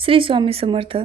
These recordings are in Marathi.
श्री स्वामी समर्थ.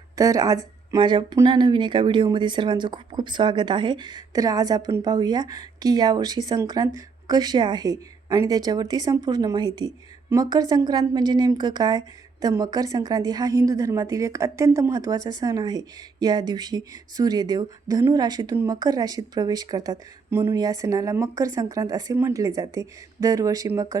तर आज माझ्या पुन्हा नवीन एका व्हिडिओमध्ये सर्वांचं खूप खूप स्वागत आहे. तर आज आपण पाहूया की यावर्षी संक्रांत कशी आहे आणि त्याच्यावरती संपूर्ण माहिती. मकर संक्रांत म्हणजे नेमकं काय? तर मकर संक्रांती हा हिंदू धर्मातील एक अत्यंत महत्त्वाचा सण आहे. या दिवशी सूर्यदेव धनु राशीतून मकर राशीत प्रवेश करतात. म्हणून या सणाला मकर संक्रांत असे म्हटले जाते. दरवर्षी मकर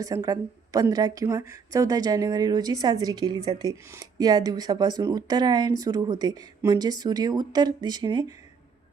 संक्रांत पंधरा किंवा चौदा जानेवारी रोजी साजरी केली जाते. या दिवसापासून उत्तरायण सुरू होते. म्हणजे सूर्य उत्तर दिशेने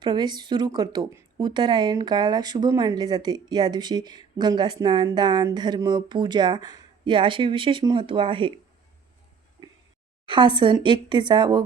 प्रवेश सुरू करतो. उत्तरायण काळाला शुभ मानले जाते. या दिवशी गंगास्नान दान धर्म पूजा या असे विशेष महत्त्व आहे. हा सण एकतेचा व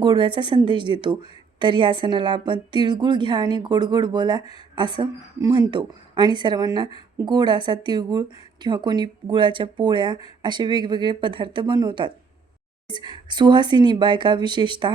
गोडव्याचा संदेश देतो. तर ह्या सणाला आपण तिळगुळ घ्या आणि गोड गोड बोला असं म्हणतो. आणि सर्वांना गोड असा तिळगुळ किंवा कोणी गुळाच्या पोळ्या असे वेगवेगळे पदार्थ बनवतात. सुहासिनी बायका विशेषत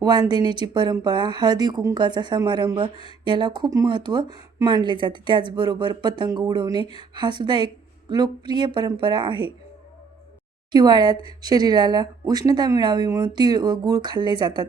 वाण देण्याची परंपरा हळदी कुंकाचा समारंभ याला खूप महत्त्व मानले जाते. त्याचबरोबर पतंग उडवणे हा सुद्धा एक लोकप्रिय परंपरा आहे. हिवाळ्यात शरीराला उष्णता मिळावी म्हणून तीळ व गूळ खाल्ले जातात.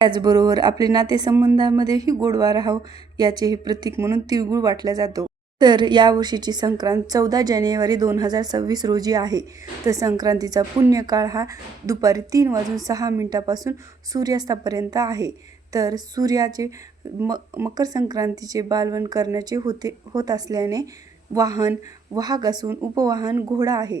त्याचबरोबर आपले नातेसंबंधामध्येही गोडवा राहावं याचे हे प्रतीक म्हणून तिळगुळ वाटला जातो. तर यावर्षीची संक्रांत चौदा जानेवारी दोन हजार सव्वीस रोजी आहे. तर संक्रांतीचा पुण्यकाळ हा दुपारी तीन वाजून सहा मिनिटापासून सूर्यास्तापर्यंत आहे. तर सूर्याचे म मकर संक्रांतीचे बालवण करण्याचे होते होत असल्याने वाहन वाहक असून उपवाहन घोडा आहे.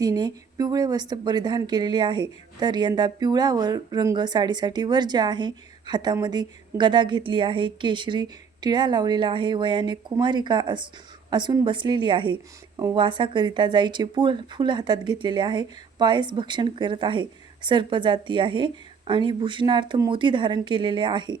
तिने पिवळे वस्त्र परिधान केलेले आहे. तर यंदा पिवळा वर रंग साडीसाठी वर्ज्य आहे. हातामध्ये गदा घेतली आहे. केशरी टिळा लावलेला आहे. वयाने कुमारिका अस असून बसलेली आहे. वासाकरिता जाईचे फूल फूल हातात घेतलेले आहे. पायस भक्षण करत आहे. सर्पजाती आहे आणि भूषणार्थ मोती धारण केलेले आहे.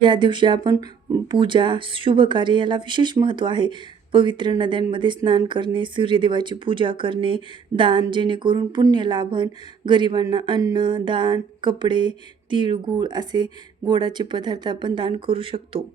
या दिवशी आपण पूजा शुभ कार्य याला विशेष महत्त्व आहे. पवित्र नद्यांमध्ये स्नान करणे सूर्यदेवाची पूजा करणे दान जेणेकरून पुण्य लाभन गरिबांना अन्न दान कपडे तीळ गूळ असे गोडाचे पदार्थ आपण दान करू शकतो.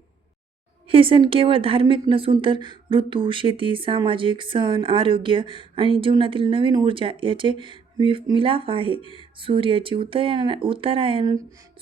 हे सण केवळ धार्मिक नसून तर ऋतू शेती सामाजिक सण आरोग्य आणि जीवनातील नवीन ऊर्जा याचे मि मिलाफ आहे. सूर्याची उत्तरायण उतरायण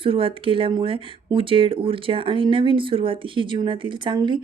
सुरुवात केल्यामुळे उजेड ऊर्जा आणि नवीन सुरुवात ही जीवनातील चांगली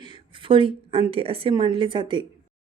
फळी आणते असे मानले जाते.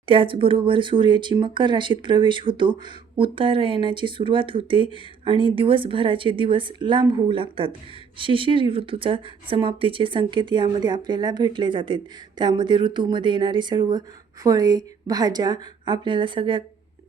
त्याचबरोबर सूर्याची मकर राशीत प्रवेश होतो उत्तरायणाची सुरुवात होते आणि दिवसभराचे दिवस लांब होऊ लागतात. शिशिर ऋतूचा समाप्तीचे संकेत यामध्ये आपल्याला भेटले जातात. त्यामध्ये ऋतूमध्ये येणारे सर्व फळे भाज्या आपल्याला सगळ्या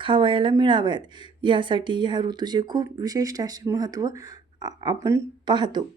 खावायला मिळाव्यात. यासाठी ह्या ऋतूचे खूप विशिष्ट असे महत्त्व आपण पाहतो.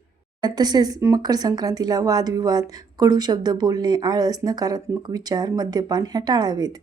तसेच मकर संक्रांतीला वादविवाद कडू शब्द बोलणे आळस नकारात्मक विचार मद्यपान ह्या टाळावेत.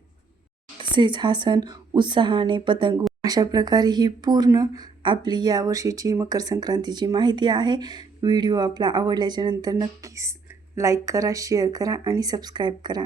तसेच हा सण उत्साहाने पतंग अशा प्रकारे ही पूर्ण आपली या वर्षीची मकर संक्रांतीची माहिती आहे. व्हिडिओ आपला आवडल्याच्या नंतर नक्कीच लाईक करा शेअर करा आणि सबस्क्राईब करा.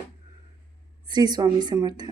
श्री स्वामी समर्थ.